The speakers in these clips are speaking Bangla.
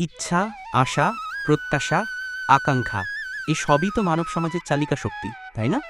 ইচ্ছা, আশা, প্রত্যাশা, আকাঙ্ক্ষা, এ সবই তো মানব সমাজের চালিকা শক্তি, তাই না?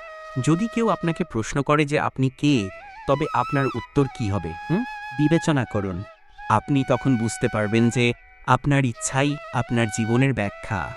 যদি কেউ আপনাকে প্রশ্ন করে যে আপনি কে, তবে আপনার উত্তর কি হবে, হুম? বিবেচনা করুন। আপনি তখন বুঝতে পারবেন যে আপনার ইচ্ছাই আপনার জীবনের ব্যাখ্যা।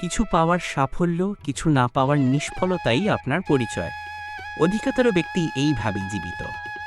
কিছু পাওয়ার সাফল্য, কিছু না পাওয়ার নিষ্ফলতাই আপনার পরিচয়। অধিকতর ব্যক্তি এইভাবেই জীবিত।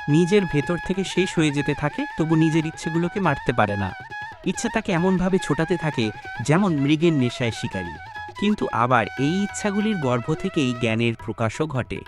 নিজের ভেতর থেকে শেষ হয়ে যেতে থাকে, তবু নিজের ইচ্ছেগুলোকে মারতে পারে না। ইচ্ছা তাকে এমনভাবে ছোটাতে থাকে যেমন মৃগের নেশায় শিকারী। কিন্তু আবার এই ইচ্ছাগুলির গর্ভ থেকেই জ্ঞানের প্রকাশও ঘটে।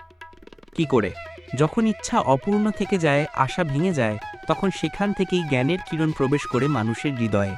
কি করে? যখন ইচ্ছা অপূর্ণ থেকে যায়, আশা ভেঙে যায়, তখন সেখান থেকেই জ্ঞানের কিরণ প্রবেশ করে মানুষের হৃদয়ে।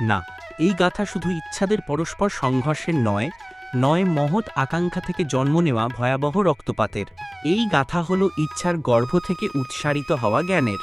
না, এই গাথা শুধু ইচ্ছাদের পরস্পর সংঘর্ষের নয় নয় মহৎ আকাঙ্ক্ষা থেকে জন্ম নেওয়া ভয়াবহ রক্তপাতের। এই গাথা হলো ইচ্ছার গর্ভ থেকে উৎসারিত হওয়া জ্ঞানের।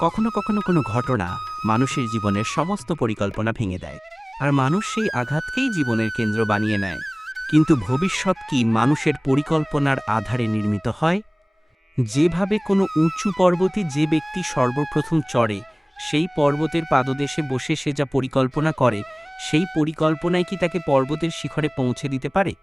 কখনো কখনো কোনো ঘটনা মানুষের জীবনের সমস্ত পরিকল্পনা ভেঙে দেয়। আর মানুষ সেই আঘাতকেই জীবনের কেন্দ্র বানিয়ে নেয়। কিন্তু ভবিষ্যৎ কি মানুষের পরিকল্পনার আধারে নির্মিত হয়? যেভাবে কোনো উঁচু পর্বতে যে ব্যক্তি সর্বপ্রথম চড়ে, সেই পর্বতের পাদদেশে বসে সে যা পরিকল্পনা করে, সেই পরিকল্পনায় কি তাকে পর্বতের শিখরে পৌঁছে দিতে পারে?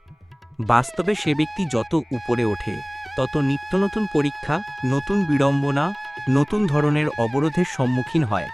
বাস্তবে সে ব্যক্তি যত উপরে ওঠে, তত নিত্য নতুন পরীক্ষা, নতুন বিড়ম্বনা, নতুন ধরনের অবরোধের সম্মুখীন হয়।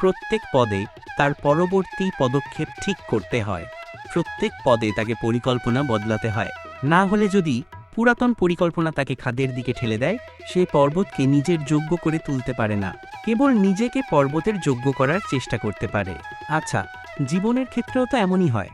প্রত্যেক পদে তার পরবর্তী পদক্ষেপ ঠিক করতে হয়। প্রত্যেক পদে তাকে পরিকল্পনা বদলাতে হয়। না হলে যদি পুরাতন পরিকল্পনা তাকে খাদের দিকে ঠেলে দেয়, সে পর্বতকে নিজের যোগ্য করে তুলতে পারে না। কেবল নিজেকে পর্বতের যোগ্য করার চেষ্টা করতে পারে। আচ্ছা জীবনের ক্ষেত্রেও তো এমনই হয়।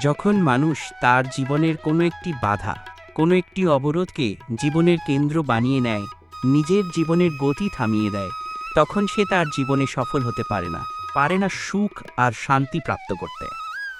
যখন মানুষ তার জীবনের কোনো একটি বাধা, কোনো একটি অবরোধকে জীবনের কেন্দ্র বানিয়ে নেয়, নিজের জীবনের গতি থামিয়ে দেয় তখন সে তার জীবনে সফল হতে পারে না পারে না সুখ আর শান্তি প্রাপ্ত করতে।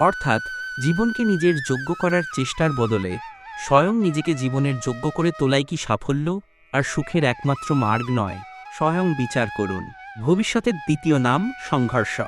অর্থাৎ, জীবনকে নিজের যোগ্য করার চেষ্টার বদলে স্বয়ং নিজেকে জীবনের যোগ্য করে তোলাই কি সাফল্য? আর সুখের একমাত্র মার্গ নয়, স্বয়ং বিচার করুন। ভবিষ্যতের দ্বিতীয় নাম সংঘর্ষ।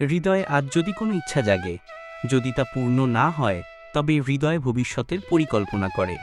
হৃদয়ে আজ যদি কোনো ইচ্ছা জাগে, যদি তা পূর্ণ না হয়, তবে হৃদয় ভবিষ্যতের পরিকল্পনা করে।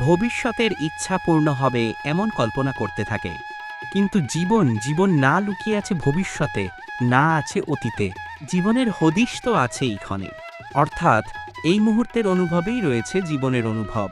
ভবিষ্যতের ইচ্ছা পূর্ণ হবে এমন কল্পনা করতে থাকে। কিন্তু জীবন জীবন না লুকিয়ে আছে ভবিষ্যতে, না আছে অতীতে। জীবনের হদিশ তো আছেই ক্ষণে অর্থাৎ, এই মুহূর্তের অনুভবেই রয়েছে জীবনের অনুভব।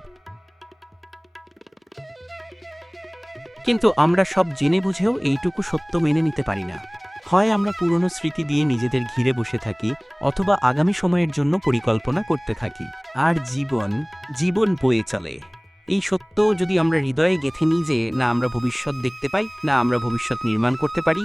কিন্তু আমরা সব জেনে বুঝেও এইটুকু সত্য মেনে নিতে পারি না। হয় আমরা পুরনো স্মৃতি দিয়ে নিজেদের ঘিরে বসে থাকি, অথবা আগামী সময়ের জন্য পরিকল্পনা করতে থাকি। আর জীবন জীবন বয়ে চলে। এই সত্য যদি আমরা হৃদয়ে গেথে নিই যে, না, আমরা ভবিষ্যৎ দেখতে পাই, না, আমরা ভবিষ্যৎ নির্মাণ করতে পারি,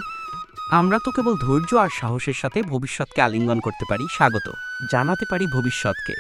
আমরা তো কেবল ধৈর্য আর সাহসের সাথে ভবিষ্যৎকে আলিঙ্গন করতে পারি। স্বাগত। জানাতে পারি ভবিষ্যৎকে।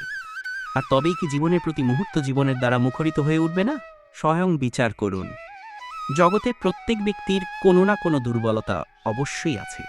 আর তবেই কি জীবনের প্রতি মুহূর্ত জীবনের দ্বারা মুখরিত হয়ে উঠবে না? স্বয়ং বিচার করুন। জগতের প্রত্যেক ব্যক্তির কোনো না কোনো দুর্বলতা অবশ্যই আছে।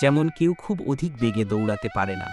যেমন কেউ খুব অধিক বেগে দৌড়াতে পারে না,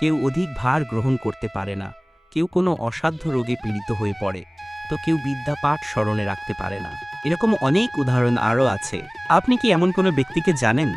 কেউ অধিক ভার গ্রহণ করতে পারে না, কেউ কোনো অসাধ্য রোগে পীড়িত হয়ে পড়ে তো কেউ বিদ্যা পাঠ স্মরণে রাখতে পারে না। এরকম অনেক উদাহরণ আরও আছে। আপনি কি এমন কোনো ব্যক্তিকে জানেন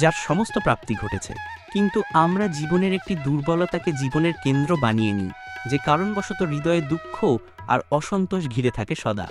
যার সমস্ত প্রাপ্তি ঘটেছে? কিন্তু আমরা জীবনের একটি দুর্বলতাকে জীবনের কেন্দ্র বানিয়ে নিই, যে কারণবশত হৃদয়ে দুঃখ আর অসন্তোষ ঘিরে থাকে সদা।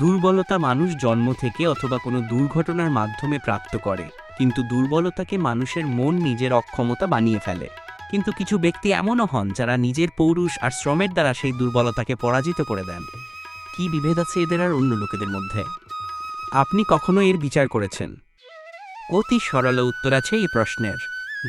দুর্বলতা মানুষ জন্ম থেকে অথবা কোনো দুর্ঘটনার মাধ্যমে প্রাপ্ত করে, কিন্তু দুর্বলতাকে মানুষের মন নিজের অক্ষমতা বানিয়ে ফেলে। কিন্তু কিছু ব্যক্তি এমনও হন যারা নিজের পৌরুষ আর শ্রমের দ্বারা সেই দুর্বলতাকে পরাজিত করে দেন। কি বিভেদ আছে এদের আর অন্য লোকেদের মধ্যে? আপনি কখনো এর বিচার করেছেন? অতি সরল উত্তর আছে এই প্রশ্নের।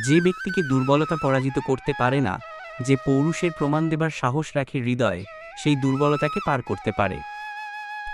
যে ব্যক্তিকে দুর্বলতা পরাজিত করতে পারে না, যে পৌরুষের প্রমাণ দেবার সাহস রাখে হৃদয়, সেই দুর্বলতাকে পার করতে পারে।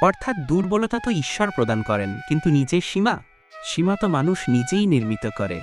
অর্থাৎ দুর্বলতা তো ঈশ্বর প্রদান করেন, কিন্তু নিজের সীমা? সীমা তো মানুষ নিজেই নির্মিত করে।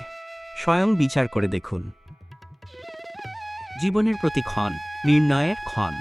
স্বয়ং বিচার করে দেখুন। জীবনের প্রতি ক্ষণ নির্ণয়ের ক্ষণ।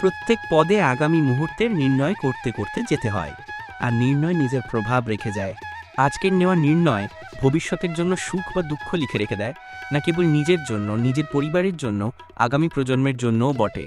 প্রত্যেক পদে আগামী মুহূর্তের নির্ণয় করতে করতে যেতে হয়, আর নির্ণয় নিজের প্রভাব রেখে যায়। আজকের নেওয়া নির্ণয় ভবিষ্যতের জন্য সুখ বা দুঃখ লিখে রেখে দেয়, না কেবল নিজের জন্য, নিজের পরিবারের জন্য, আগামী প্রজন্মের জন্যও বটে।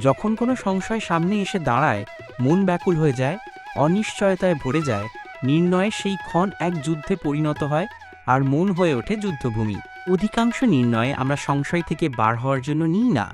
যখন কোনো সংশয় সামনে এসে দাঁড়ায়, মন ব্যাকুল হয়ে যায়, অনিশ্চয়তায় ভরে যায় নির্ণয়ে সেই ক্ষণ এক যুদ্ধে পরিণত হয়, আর মন হয়ে ওঠে যুদ্ধভূমি। অধিকাংশ নির্ণয় আমরা সংশয় থেকে বার হওয়ার জন্য নিই না।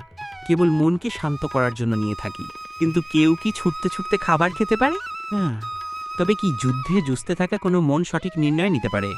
কেবল মনকে শান্ত করার জন্য নিয়ে থাকি। কিন্তু কেউ কি ছুটতে ছুটতে খাবার খেতে পারে? হ্যাঁ। তবে কি যুদ্ধে জুঝতে থাকা কোনো মন সঠিক নির্ণয় নিতে পারে?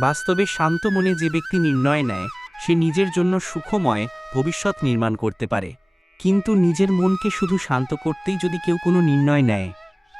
বাস্তবে শান্ত মনে যে ব্যক্তি নির্ণয় নেয়, সে নিজের জন্য সুখময় ভবিষ্যৎ নির্মাণ করতে পারে। কিন্তু নিজের মনকে শুধু শান্ত করতেই যদি কেউ কোনো নির্ণয় নেয়,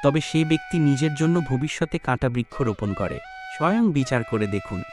তবে সে ব্যক্তি নিজের জন্য ভবিষ্যতে কাঁটা বৃক্ষ রোপণ করে। স্বয়ং বিচার করে দেখুন।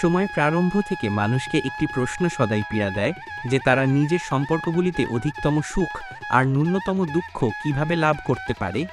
সময় প্রারম্ভ থেকে মানুষকে একটি প্রশ্ন সদাই পীড়া দেয় যে তারা নিজের সম্পর্কগুলিতে অধিকতম সুখ আর ন্যূনতম দুঃখ কীভাবে লাভ করতে পারে?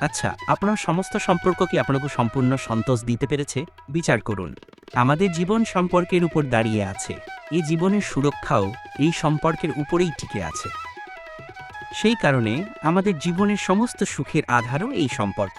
আচ্ছা আপনার সমস্ত সম্পর্ক কি আপনাকে সম্পূর্ণ সন্তোষ দিতে পেরেছে? বিচার করুন। আমাদের জীবন সম্পর্কের উপর দাঁড়িয়ে আছে। এই জীবনের সুরক্ষাও এই সম্পর্কের উপরেই টিকে আছে। সেই কারণে আমাদের জীবনের সমস্ত সুখের আধারও এই সম্পর্ক।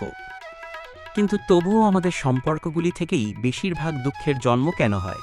কিন্তু তবুও আমাদের সম্পর্কগুলি থেকেই বেশিরভাগ দুঃখের জন্ম কেন হয়?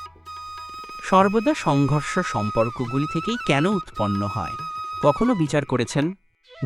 সর্বদা সংঘর্ষ সম্পর্কগুলি থেকেই কেন উৎপন্ন হয়? কখনো বিচার করেছেন?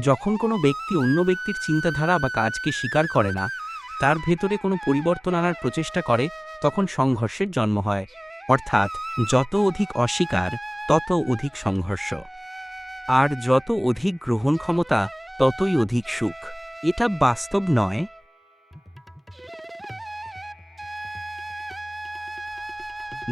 যখন কোনো ব্যক্তি অন্য ব্যক্তির চিন্তাধারা বা কাজকে স্বীকার করে না, তার ভেতরে কোনো পরিবর্তন আনার প্রচেষ্টা করে, তখন সংঘর্ষের জন্ম হয়। অর্থাৎ, যত অধিক অস্বীকার, তত অধিক সংঘর্ষ। আর যত অধিক গ্রহণ ক্ষমতা ততই অধিক সুখ। এটা বাস্তব নয়।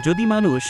যদি মানুষ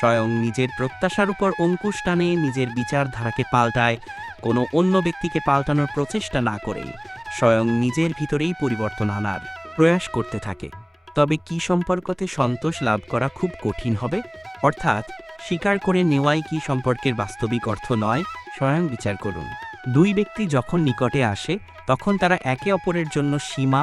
স্বয়ং নিজের প্রত্যাশার উপর অঙ্কুশ টানে, নিজের বিচারধারাকে পাল্টায়, কোনো অন্য ব্যক্তিকে পাল্টানোর প্রচেষ্টা না করেই স্বয়ং নিজের ভিতরেই পরিবর্তন আনার প্রয়াস করতে থাকে। তবে কি সম্পর্কতে সন্তোষ লাভ করা খুব কঠিন হবে? অর্থাৎ, স্বীকার করে নেওয়াই কি সম্পর্কের বাস্তবিক অর্থ নয়, স্বয়ং বিচার করুন। দুই ব্যক্তি যখন নিকটে আসে, তখন তারা একে অপরের জন্য সীমা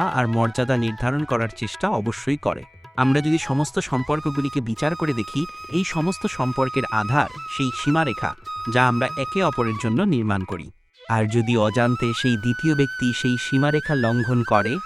আর মর্যাদা নির্ধারণ করার চেষ্টা অবশ্যই করে। আমরা যদি সমস্ত সম্পর্কগুলিকে বিচার করে দেখি, এই সমস্ত সম্পর্কের আধার সেই সীমারেখা যা আমরা একে অপরের জন্য নির্মাণ করি। আর যদি অজান্তে সেই দ্বিতীয় ব্যক্তি সেই সীমারেখা লঙ্ঘন করে,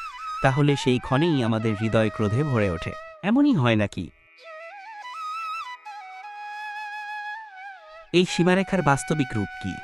তাহলে সেই ক্ষণেই আমাদের হৃদয় ক্রোধে ভরে ওঠে। এমনই হয় নাকি? এই সীমারেখার বাস্তবিক রূপ কি?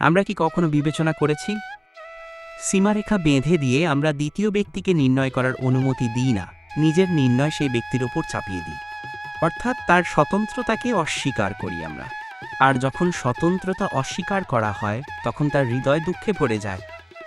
আমরা কি কখনো বিবেচনা করেছি? সীমারেখা বেঁধে দিয়ে আমরা দ্বিতীয় ব্যক্তিকে নির্ণয় করার অনুমতি দিই না। নিজের নির্ণয় সেই ব্যক্তির ওপর চাপিয়ে দিই। অর্থাৎ তার স্বতন্ত্রতাকে অস্বীকার করি আমরা। আর যখন স্বতন্ত্রতা অস্বীকার করা হয়, তখন তার হৃদয় দুঃখে ভরে যায়।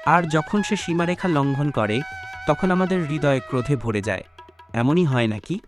আর যখন সে সীমারেখা লঙ্ঘন করে, তখন আমাদের হৃদয় ক্রোধে ভরে যায়। এমনই হয় নাকি?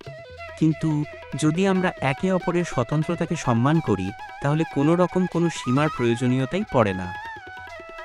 কিন্তু যদি আমরা একে অপরের স্বতন্ত্রতাকে সম্মান করি, তাহলে কোনো রকম কোনো সীমার প্রয়োজনীয়তাই পড়ে না।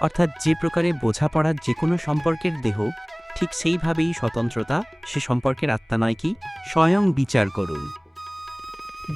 অর্থাৎ যে প্রকারে বোঝাপড়ার যে কোনো সম্পর্কের দেহ ঠিক সেইভাবেই স্বতন্ত্রতা, সে সম্পর্কের আত্মা নয় কি? স্বয়ং বিচার করুন।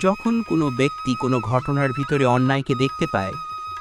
যখন কোনো ব্যক্তি কোনো ঘটনার ভিতরে অন্যায়কে দেখতে পায়,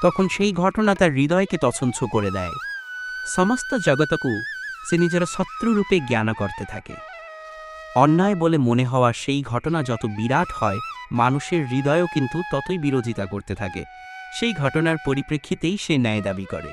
তখন সেই ঘটনা তার হৃদয়কে তছঞ্ছ করে দেয়। সমস্ত জগতকু সে নিজের শত্রুরূপে জ্ঞান করতে থাকে। অন্যায় বলে মনে হওয়া সেই ঘটনা যত বিরাট হয়, মানুষের হৃদয়ও কিন্তু ততই বিরোধিতা করতে থাকে। সেই ঘটনার পরিপ্রেক্ষিতেই সে ন্যায় দাবি করে।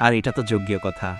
আর এটা তো যোগ্য কথা।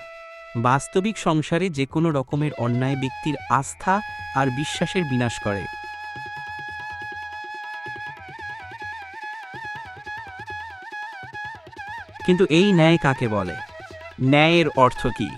বাস্তবিক সংসারে যে কোনো রকমের অন্যায় ব্যক্তির আস্থা আর বিশ্বাসের বিনাশ করে। কিন্তু এই ন্যায় কাকে বলে? ন্যায়ের অর্থ কি?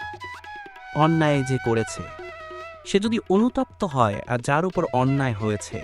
অন্যায় যে করেছে। সে যদি অনুতপ্ত হয় আর যার উপর অন্যায় হয়েছে,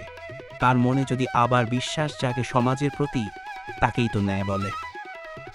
তার মনে যদি আবার বিশ্বাস জাগে সমাজের প্রতি, তাকেই তো ন্যায় বলে।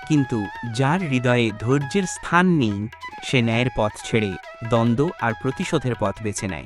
কিন্তু যার হৃদয়ে ধৈর্যের স্থান নেই সে ন্যায়ের পথ ছেড়ে দ্বন্দ্ব আর প্রতিশোধের পথ বেছে নেয়।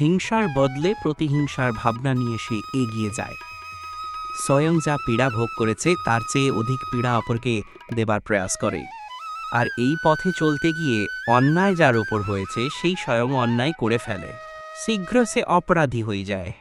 হিংসার বদলে প্রতিহিংসার ভাবনা নিয়ে সে এগিয়ে যায়। স্বয়ং যা পীড়া ভোগ করেছে, তার চেয়ে অধিক পীড়া অপরকে দেবার প্রয়াস করে। আর এই পথে চলতে গিয়ে অন্যায় যার ওপর হয়েছে, সেই স্বয়ং অন্যায় করে ফেলে। শীঘ্র সে অপরাধী হয়ে যায়।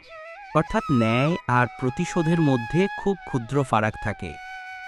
অর্থাৎ ন্যায় আর প্রতিশোধের মধ্যে খুব ক্ষুদ্র ফারাক থাকে।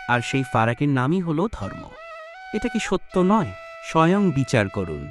আর সেই ফারাকের নামই হলো ধর্ম। এটা কি সত্য নয়? স্বয়ং বিচার করুন।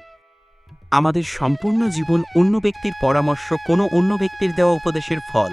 আমাদের সম্পূর্ণ জীবন অন্য ব্যক্তির পরামর্শ কোনো অন্য ব্যক্তির দেওয়া উপদেশের ফল।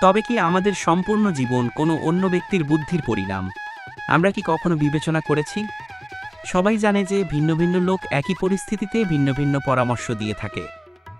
তবে কি আমাদের সম্পূর্ণ জীবন কোনো অন্য ব্যক্তির বুদ্ধির পরিণাম? আমরা কি কখনো বিবেচনা করেছি? সবাই জানে যে ভিন্ন ভিন্ন লোক একই পরিস্থিতিতে ভিন্ন ভিন্ন পরামর্শ দিয়ে থাকে।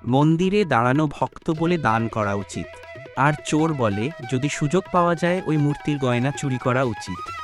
মন্দিরে দাঁড়ানো ভক্ত বলে দান করা উচিত। আর চোর বলে যদি সুযোগ পাওয়া যায় ওই মূর্তির গয়না চুরি করা উচিত।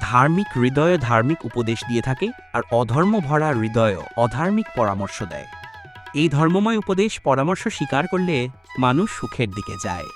ধার্মিক হৃদয় ধার্মিক উপদেশ দিয়ে থাকে আর অধর্ম ভরা হৃদয় অধার্মিক পরামর্শ দেয়। এই ধর্মময় উপদেশ পরামর্শ স্বীকার করলে মানুষ সুখের দিকে যায়।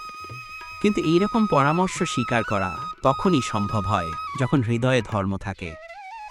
কিন্তু এই রকম পরামর্শ স্বীকার করা তখনই সম্ভব হয় যখন হৃদয়ে ধর্ম থাকে।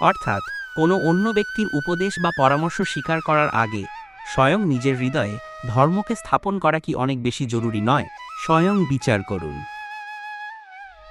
অর্থাৎ কোনো অন্য ব্যক্তির উপদেশ বা পরামর্শ স্বীকার করার আগে স্বয়ং নিজের হৃদয়ে ধর্মকে স্থাপন করা কি অনেক বেশি জরুরি নয়? স্বয়ং বিচার করুন।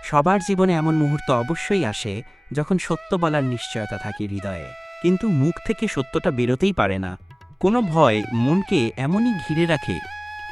সবার জীবনে এমন মুহূর্ত অবশ্যই আসে যখন সত্য বলার নিশ্চয়তা থাকে হৃদয়ে। কিন্তু মুখ থেকে সত্যটা বেরোতেই পারে না। কোনো ভয় মনকে এমনই ঘিরে রাখে,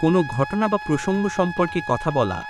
কোনো ঘটনা বা প্রসঙ্গ সম্পর্কে কথা বলা,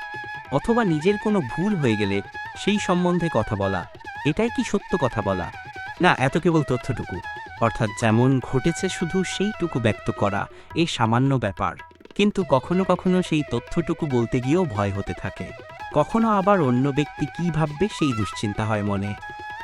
অথবা নিজের কোনো ভুল হয়ে গেলে সেই সম্বন্ধে কথা বলা, এটাই কি সত্য কথা বলা? না, এত কেবল তথ্যটুকু। অর্থাৎ যেমন ঘটেছে শুধু সেইটুকু ব্যক্ত করা এই সামান্য ব্যাপার। কিন্তু কখনো কখনো সেই তথ্যটুকু বলতে গিয়েও ভয় হতে থাকে। কখনো আবার অন্য ব্যক্তি কী ভাববে সেই দুশ্চিন্তা হয় মনে।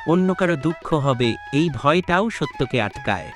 অন্য কারও দুঃখ হবে, এই ভয়টাও সত্যকে আটকায়।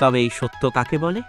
তবে এই সত্য কাকে বলে?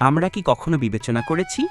আমরা কি কখনো বিবেচনা করেছি?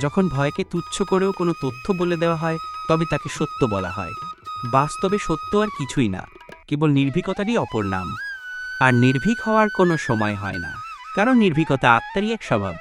যখন ভয়কে তুচ্ছ করেও কোনো তথ্য বলে দেওয়া হয়, তবে তাকে সত্য বলা হয়। বাস্তবে সত্য আর কিছুই না, কেবল নির্ভীকতারই অপর নাম। আর নির্ভীক হওয়ার কোনো সময় হয় না, কারণ নির্ভীকতা আত্মারই এক স্বভাব।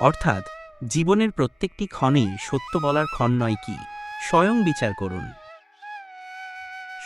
অর্থাৎ, জীবনের প্রত্যেকটি ক্ষণেই সত্য বলার ক্ষণ নয় কি? স্বয়ং বিচার করুন।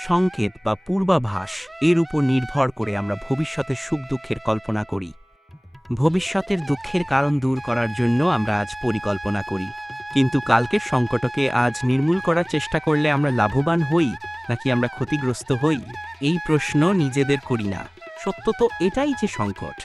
সংকেত বা পূর্বাভাস এর উপর নির্ভর করে আমরা ভবিষ্যতের সুখ দুঃখের কল্পনা করি। ভবিষ্যতের দুঃখের কারণ দূর করার জন্য আমরা আজ পরিকল্পনা করি। কিন্তু কালকের সংকটকে আজ নির্মূল করার চেষ্টা করলে আমরা লাভবান হই, নাকি আমরা ক্ষতিগ্রস্ত হই? এই প্রশ্ন নিজেদের করি না। সত্য তো এটাই যে সংকট।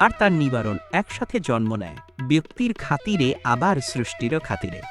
আর তার নিবারণ একসাথে জন্ম নেয়। ব্যক্তির খাতিরে, আবার সৃষ্টিরও খাতিরে।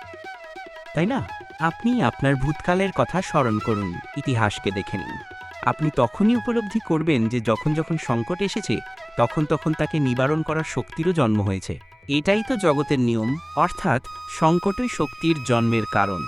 তাই না? আপনি আপনার ভূতকালের কথা স্মরণ করুন, ইতিহাসকে দেখে নিন। আপনি তখনই উপলব্ধি করবেন যে যখন যখন সংকট এসেছে, তখন তখন তাকে নিবারণ করার শক্তিরও জন্ম হয়েছে। এটাই তো জগতের নিয়ম, অর্থাৎ সংকটই শক্তির জন্মের কারণ।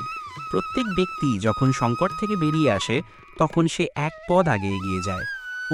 প্রত্যেক ব্যক্তি যখন সংকট থেকে বেরিয়ে আসে, তখন সে এক পদ আগে এগিয়ে যায়।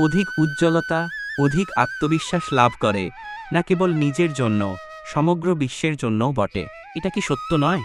অধিক উজ্জ্বলতা, অধিক আত্মবিশ্বাস লাভ করে, না কেবল নিজের জন্য, সমগ্র বিশ্বের জন্যও বটে। এটা কি সত্য নয়?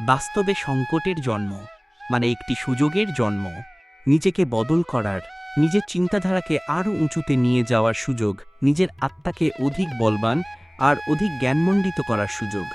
বাস্তবে সংকটের জন্ম মানে একটি সুযোগের জন্ম, নিজেকে বদল করার, নিজের চিন্তাধারাকে আরও উঁচুতে নিয়ে যাওয়ার সুযোগ, নিজের আত্মাকে অধিক বলবান আর অধিক জ্ঞানমণ্ডিত করার সুযোগ।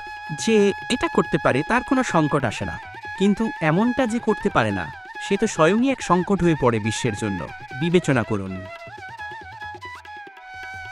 যে এটা করতে পারে তার কোনো সংকট আসে না। কিন্তু এমনটা যে করতে পারে না, সে তো স্বয়ংই এক সংকট হয়ে পড়ে বিশ্বের জন্য। বিবেচনা করুন।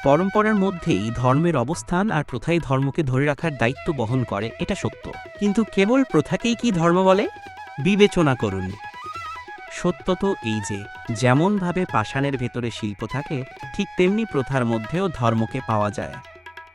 পরম্পরার মধ্যেই ধর্মের অবস্থান আর প্রথাই ধর্মকে ধরে রাখার দায়িত্ব বহন করে, এটা সত্য। কিন্তু কেবল প্রথাকেই কি ধর্ম বলে? বিবেচনা করুন। সত্য তো এই যে, যেমনভাবে পাষাণের ভেতরে শিল্প থাকে, ঠিক তেমনি প্রথার মধ্যেও ধর্মকে পাওয়া যায়।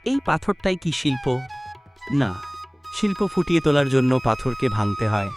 এই পাথরটাই কি শিল্প? না, শিল্প ফুটিয়ে তোলার জন্য পাথরকে ভাঙতে হয়।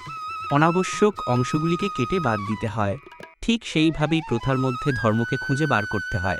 অনাবশ্যক অংশগুলিকে কেটে বাদ দিতে হয়। ঠিক সেইভাবেই প্রথার মধ্যে ধর্মকে খুঁজে বার করতে হয়।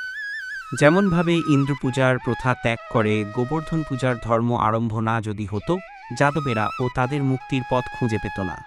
যেমনভাবে ইন্দ্র পূজার প্রথা ত্যাগ করে গোবর্ধন পূজার ধর্ম আরম্ভ না যদি হতো, যাদবেরা ও তাদের মুক্তির পথ খুঁজে পেত না।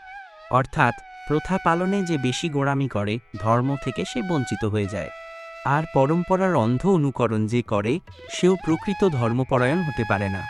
অর্থাৎ প্রথা পালনে যে বেশি গোড়ামি করে, ধর্ম থেকে সে বঞ্চিত হয়ে যায়। আর পরম্পরার অন্ধ অনুকরণ যে করে, সেও প্রকৃত ধর্মপরায়ণ হতে পারে না।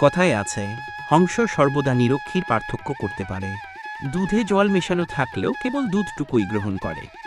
কথায় আছে, হংস সর্বদা নিরক্ষীর পার্থক্য করতে পারে। দুধে জল মেশানো থাকলেও কেবল দুধটুকুই গ্রহণ করে।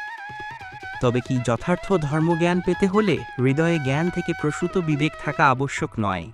তবে কি যথার্থ ধর্মজ্ঞান পেতে হলে হৃদয়ে জ্ঞান থেকে প্রসূত বিবেক থাকা আবশ্যক নয়?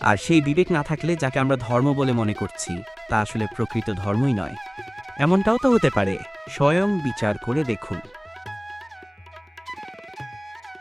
আর সেই বিবেক না থাকলে যাকে আমরা ধর্ম বলে মনে করছি, তা আসলে প্রকৃত ধর্মই নয়। এমনটাও তো হতে পারে। স্বয়ং বিচার করে দেখুন।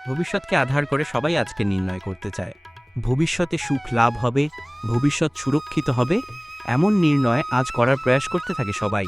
ভবিষ্যৎকে আধার করে সবাই আজকে নির্ণয় করতে চায়। ভবিষ্যতে সুখ লাভ হবে, ভবিষ্যৎ সুরক্ষিত হবে, এমন নির্ণয় আজ করার প্রয়াস করতে থাকে সবাই।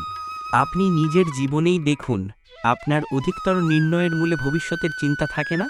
আপনি নিজের জীবনেই দেখুন আপনার অধিকতর নির্ণয়ের মূলে ভবিষ্যতের চিন্তা থাকে না?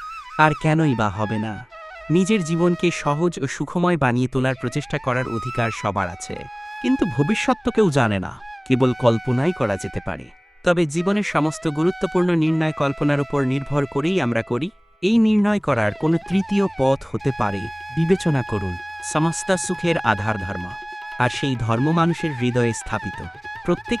আর কেনই বা হবে না? নিজের জীবনকে সহজ ও সুখময় বানিয়ে তোলার প্রচেষ্টা করার অধিকার সবার আছে। কিন্তু ভবিষ্যৎ তো কেউ জানে না। কেবল কল্পনাই করা যেতে পারে। তবে জীবনের সমস্ত গুরুত্বপূর্ণ নির্ণয় কল্পনার উপর নির্ভর করেই আমরা করি। এই নির্ণয় করার কোনো তৃতীয় পথ হতে পারে। বিবেচনা করুন। সমস্ত সুখের আধার ধর্ম আর সেই ধর্ম মানুষের হৃদয়ে স্থাপিত। প্রত্যেক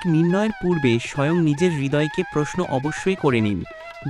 নির্ণয়ের পূর্বে স্বয়ং নিজের হৃদয়কে প্রশ্ন অবশ্যই করে নিন,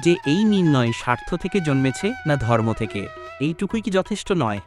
যে এই নির্ণয় স্বার্থ থেকে জন্মেছে না ধর্ম থেকে। এইটুকুই কি যথেষ্ট নয়?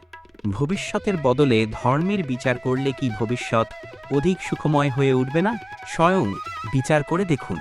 ভবিষ্যতের বদলে ধর্মের বিচার করলে কি ভবিষ্যৎ অধিক সুখময় হয়ে উঠবে না? স্বয়ং বিচার করে দেখুন।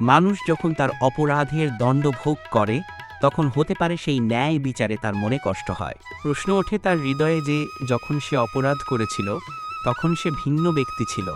মানুষ যখন তার অপরাধের দণ্ড ভোগ করে, তখন হতে পারে সেই ন্যায় বিচারে তার মনে কষ্ট হয়। প্রশ্ন ওঠে তার হৃদয়ে যে যখন সে অপরাধ করেছিল তখন সে ভিন্ন ব্যক্তি ছিল।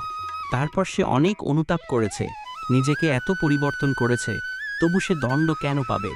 তারপর সে অনেক অনুতাপ করেছে, নিজেকে এত পরিবর্তন করেছে, তবু সে দণ্ড কেন পাবে?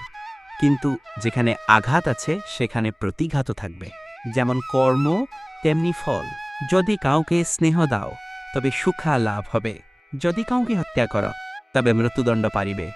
কিন্তু যেখানে আঘাত আছে, সেখানে প্রতিঘাতও থাকবে। যেমন কর্ম, তেমনি ফল। যদি কাউকে স্নেহ দাও, তবে সুখা লাভ হবে। যদি কাউকে হত্যা করো, তবে মৃত্যুদণ্ড পারিবে।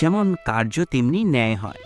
যেমন কার্য, তেমনি ন্যায় হয়।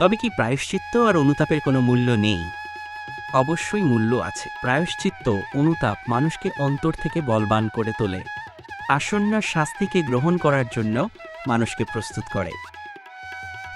তবে কি প্রায়শ্চিত্ত আর অনুতাপের কোনো মূল্য নেই? অবশ্যই মূল্য আছে। প্রায়শ্চিত্ত অনুতাপ মানুষকে অন্তর থেকে বলবান করে তোলে। আসন্ন শাস্তিকে গ্রহণ করার জন্য মানুষকে প্রস্তুত করে।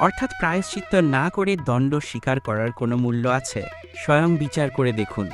অর্থাৎ প্রায়শ্চিত্ত না করে দণ্ড স্বীকার করার কোনো মূল্য আছে? স্বয়ং বিচার করে দেখুন।